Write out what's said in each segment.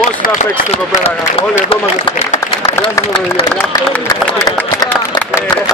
Πώς να παίξετε εδώ πέρα, γάμο; όλοι εδώ μαζί του. Γεια σας παιδιά, γεια σας.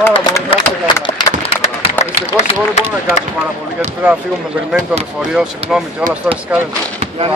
Πάρα πολύ, να είστε καλά. Δυστυχώς εγώ δεν μπορώ να κάτσω πάρα πολύ γιατί πρέπει να φύγω με περιμένει το λεωφορείο, συγγνώμη και όλα αυτά εσείς κάνετε.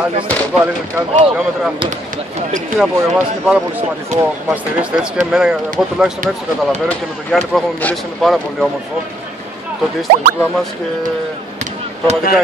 Άλλοι είστε εδώ, άλλοι είναι κάνετε χιλιόμετρα. Τι να πω για εμάς είναι πάρα πολύ σημαντικό που μας στηρίζετε έτσι και εμένα, εγώ τουλάχιστον έτσι το καταλαβαίνω και με τον Γιάννη που έχουμε μιλήσει είναι πάρα πολύ όμορφο το ότι είστε δίπλα μας και πραγματικά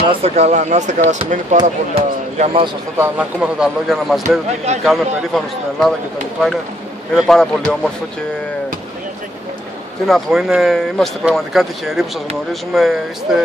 να είστε καλά, να είστε καλά. Σημαίνει πάρα πολύ για μας αυτά τα, να ακούμε αυτά τα λόγια, να μας λέτε ότι κάνουμε περήφανο στην Ελλάδα και τα λοιπά. Είναι, είναι πάρα πολύ όμορφο και τι να πω, είναι, είμαστε πραγματικά τυχεροί που σας γνωρίζουμε. Είστε,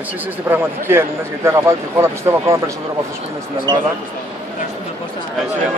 εσείς είστε οι πραγματικοί Έλληνες, γιατί αγαπάτε τη χώρα, πιστεύω ακόμα περισσότερο από αυτούς που είναι στην Ελλάδα.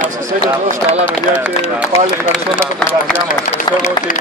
Να σας έχετε δώσει καλά, παιδιά, και πάλι ευχαριστώ μέσα από την καρδιά μας. Πιστεύω ότι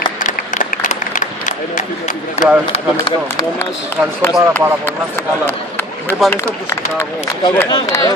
Ευχαριστώ. Ευχαριστώ πάρα, πάρα πολύ. Να είστε καλά. Μου είπαν είστε από το Σικάγο.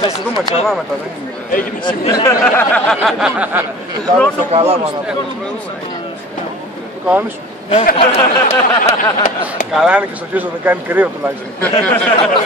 Θα σας δούμε ξανά μετά. Δεν είναι. Έγινε σήμερα. Να είστε καλά, πάρα πολύ. Το κανόνι σου. Καλά είναι και στο Χιούστον δεν κάνει κρύο τουλάχιστον.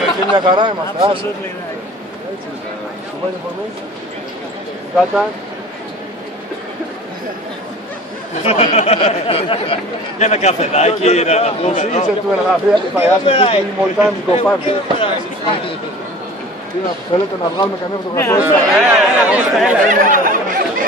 Εκεί μια χαρά είμαστε. Άσε. Έτσι. Σου πάει Κάτα. Για ένα καφεδάκι να πούμε. Είσαι του εργαφία και θα ιάσαι την Μολτάνη κοφάντη. Τι να θέλετε να βγάλουμε καμία φωτογραφία.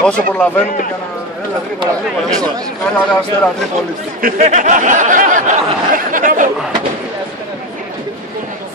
Όσο προλαβαίνουμε για να... Έλα γρήγορα, γρήγορα. Κάνε ωραία αστέρα Τρίπολης.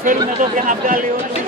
Θέλουμε εδώ για να βγάλει όλους